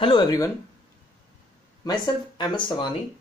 Hello everyone, myself MS Savani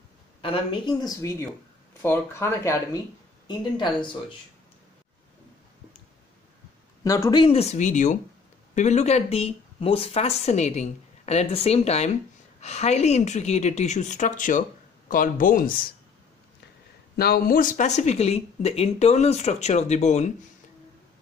and I'm making this video for Khan Academy Indian Talent Search. Now today in this video we will look at the most fascinating and at the same time highly intricate tissue structure called bones. Now more specifically the internal structure of the bone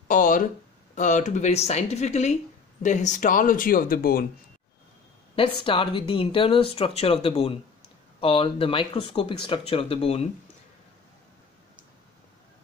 or uh, to be very scientifically the histology of the bone Let's start with the internal structure of the bone or the microscopic structure of the bone.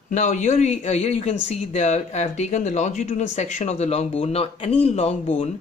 Now here, we, uh, here you can see that I have taken the longitudinal section of the long bone. Now any long bone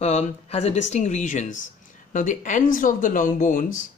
um, has a distinct regions. Now the ends of the long bones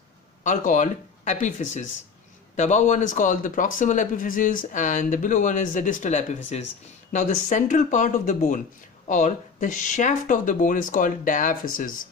are called epiphyses. The above one is called the proximal epiphysis and the below one is the distal epiphysis. Now the central part of the bone or the shaft of the bone is called diaphysis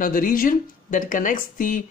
now the region that connects the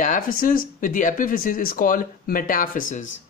diaphysis with the epiphysis is called metaphysis.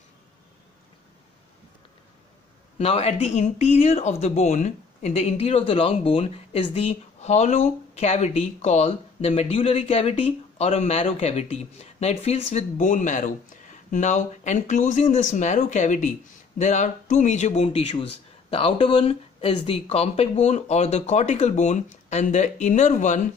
Now at the interior of the bone, in the interior of the long bone is the hollow cavity called the medullary cavity or a marrow cavity. Now it fills with bone marrow. Now enclosing this marrow cavity, there are two major bone tissues. The outer one is the compact bone or the cortical bone and the inner one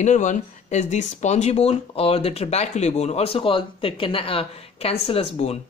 inner one is the spongy bone or the trabecular bone also called the can uh, cancellous bone.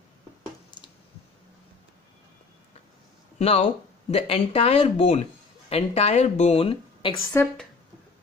Now the entire bone entire bone except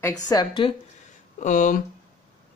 except um,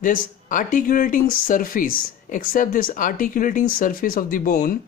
this articulating surface except this articulating surface of the bone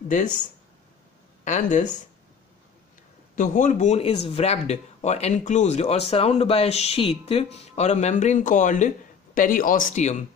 this and this the whole bone is wrapped or enclosed or surrounded by a sheath or a membrane called periosteum.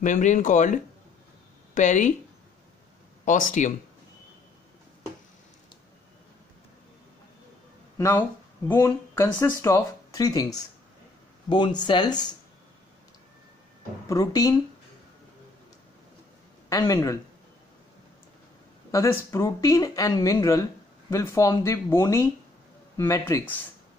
Membrane called periosteum. Now, bone consists of three things bone cells, protein, and mineral. Now, this protein and mineral will form the bony matrix.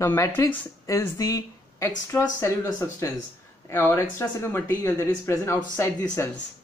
Now matrix is the extracellular substance or extracellular material that is present outside the cells.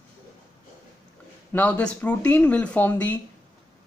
Now this protein will form the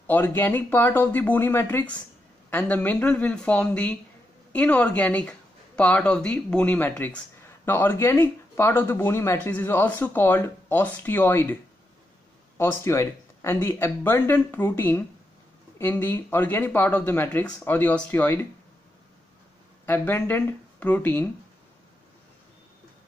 organic part of the bony matrix and the mineral will form the inorganic part of the bony matrix. Now organic part of the bony matrix is also called osteoid osteoid and the abundant protein in the organic part of the matrix or the osteoid abundant protein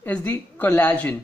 is the collagen.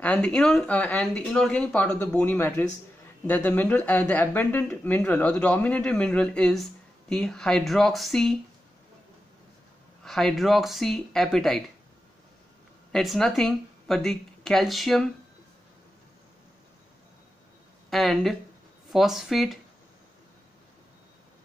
And the inor uh, and the inorganic part of the bony matrix that the mineral uh, the abundant mineral or the dominant mineral is the hydroxy hydroxy apatite it's nothing but the calcium and phosphate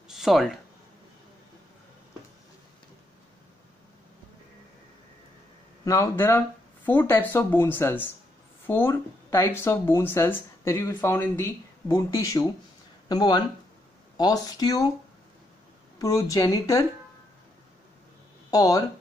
salt. Now there are four types of bone cells. Four types of bone cells that you will found in the bone tissue. Number one, osteoprogenitor or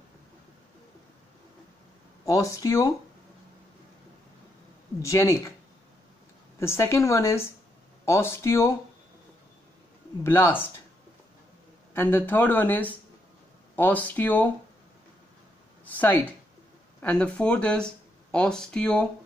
osteogenic the second one is osteoblast. And the third one is osteocyte. And the fourth is osteoclast.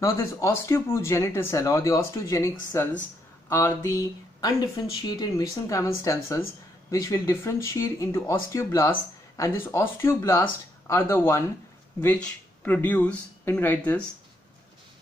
Now this osteoprogenitor cell or the osteogenic cells are the undifferentiated mesenchymal stem cells which will differentiate into osteoblasts. And this osteoblast are the one which produce let me write this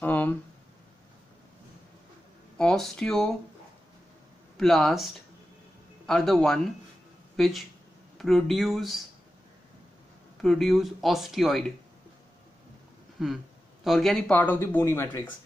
um, are the one which produce produce osteoid. Hmm. the organic part of the bony matrix.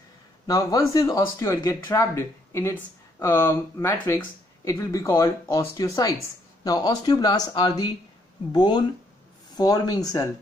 Now once this osteoid get trapped in its um, matrix it will be called osteocytes. Now osteoblasts are the bone forming cell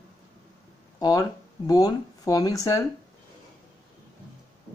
or bone forming cell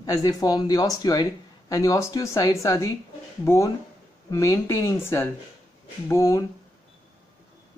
as they form the osteoid and the osteocytes are the bone maintaining cell. Bone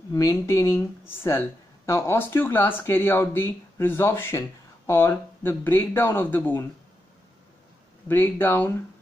maintaining cell. Now osteoclasts carry out the resorption or the breakdown of the bone. Breakdown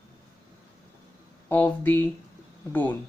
of the bone.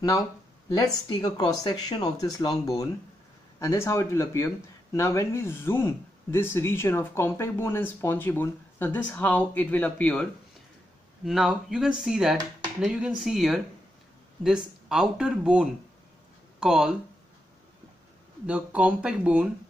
Now let's take a cross section of this long bone and this how it will appear. Now when we zoom this region of compact bone and spongy bone now this how it will appear. Now you can see that. Now you can see here this outer bone called the compact bone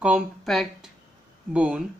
compact bone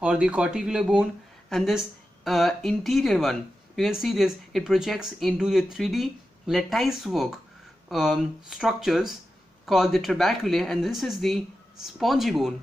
or the corticular bone and this uh, interior one. You can see this. It projects into the 3d lattice work um, structures called the trabeculae and this is the spongy bone.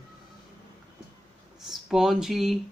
Spongy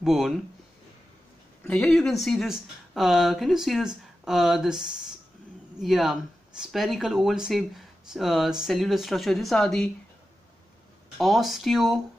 bone. Now here you can see this uh, can you see this uh, this yeah spherical oval shape uh, cellular structure. These are the osteocytes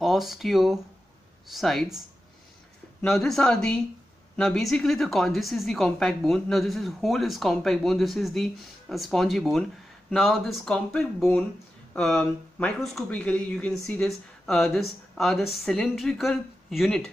osteocytes now these are the now basically the this is the compact bone. Now this is whole is compact bone. This is the uh, spongy bone. Now this compact bone um, microscopically you can see this uh, this are the cylindrical unit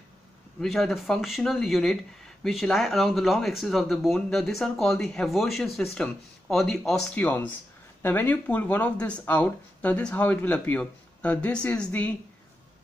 which are the functional unit which lie along the long axis of the bone. Now these are called the Haversian system or the osteons now when you pull one of this out now this how it will appear. Now this is the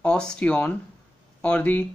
osteon or the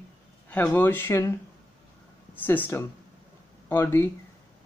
Haversian system or the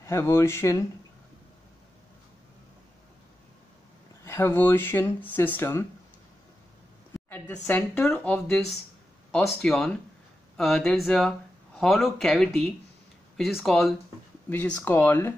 Haversian Haversian system. At the center of this osteon, uh, there is a hollow cavity which is called which is called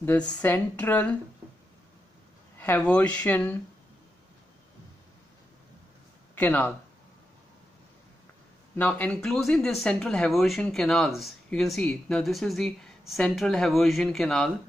the central Haversian canal. Now enclosing this central Haversian canals, you can see now this is the central Haversian canal.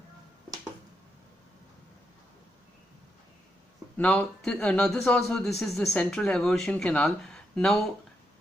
Now th uh, now this also this is the central Haversian canal. Now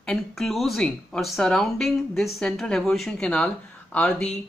enclosing or surrounding this central Haversian canal are the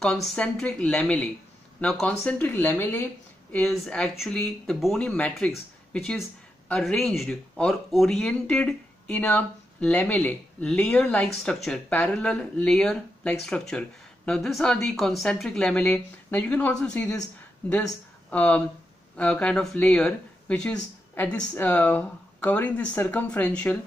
concentric lamellae. Now concentric lamellae is actually the bony matrix which is arranged or oriented in a lamellae layer like structure parallel layer like structure. Now these are the concentric lamellae now you can also see this this um, uh, kind of layer which is at this uh, covering this circumferential.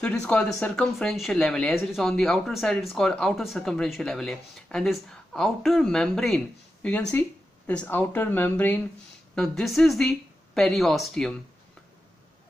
So it is called the circumferential lamellae as it is on the outer side it is called outer circumferential lamellae and this outer membrane you can see this outer membrane. Now this is the periosteum.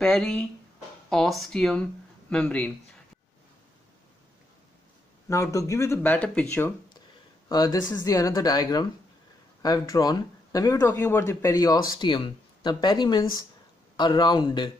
Periosteum membrane now to give you the better picture uh, this is the another diagram I have drawn. Now we were talking about the periosteum. Now peri means around.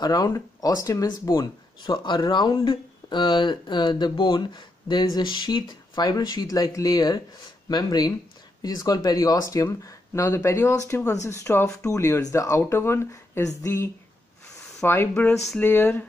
Around osteum is bone. So around uh, uh, the bone there is a sheath fiber sheath like layer membrane which is called periosteum. Now the periosteum consists of two layers. The outer one is the fibrous layer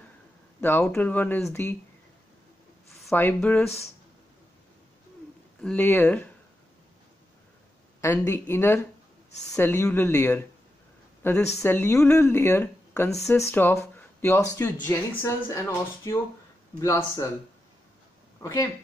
the outer one is the fibrous layer and the inner cellular layer now this cellular layer consists of the osteogenic cells and osteoblast cell. Okay.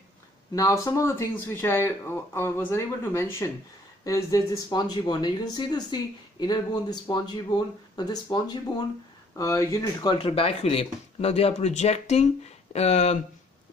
Now some of the things which I uh, was unable to mention is there's the spongy bone. Now you can see this the inner bone, the spongy bone. Now this spongy bone uh, unit called trabeculae. Now they are projecting uh,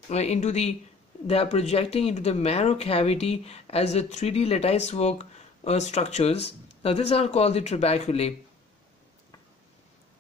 into the they are projecting into the marrow cavity as a 3D lattice work uh, structures. Now these are called the trabeculae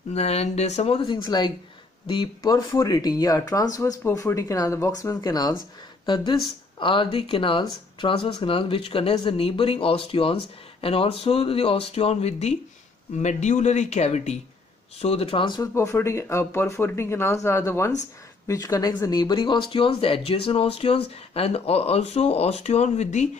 and some of the things like the perforating yeah transverse perforating canal the Volkmann canals. Now this are the canals transverse canals which connects the neighboring osteons and also the osteon with the medullary cavity. So the transverse perforating uh, perforating canals are the ones which connects the neighboring osteons the adjacent osteons and also osteon with the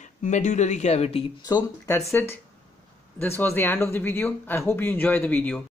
medullary cavity. So that's it. This was the end of the video. I hope you enjoyed the video